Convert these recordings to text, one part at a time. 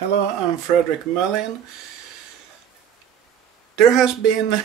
Hello, I'm Fredrik Melin. There has been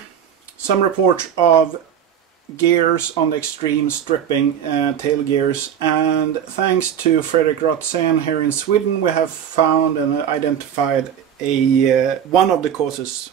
some reports of gears on the XXtreme stripping uh, tail gears and thanks to Fredrik Rothsen here in Sweden we have found and identified a uh, one of the causes.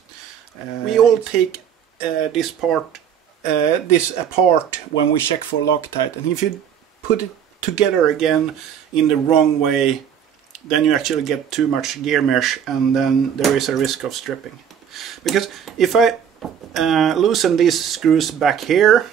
Uh, we all take uh, this part uh, this apart when we check for Loctite and if you put it together again in the wrong way then you actually get too much gear mesh and then there is a risk of stripping. Because if I uh, loosen these screws back here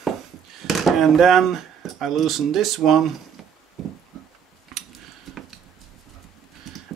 and then I loosen this one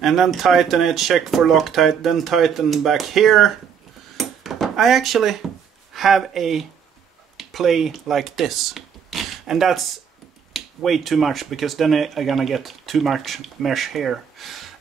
and then tighten it, check for Loctite, then tighten back here I actually have a play like this and that's way too much because then I, am gonna get too much mesh here.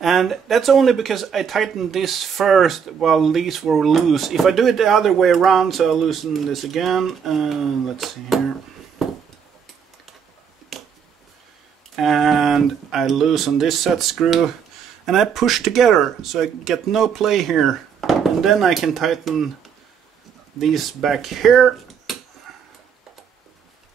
And that's only because I tightened this first while these were loose. If I do it the other way around, so I'll loosen this again. Uh, let's see here. And I loosen this set screw and I push together so I get no play here. And then I can tighten these back here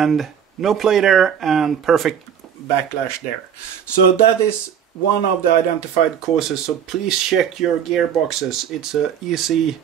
and no play there and perfect backlash there. So that is one of the identified causes so please check your gearboxes. It's uh, easy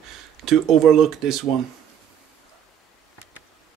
to overlook this one.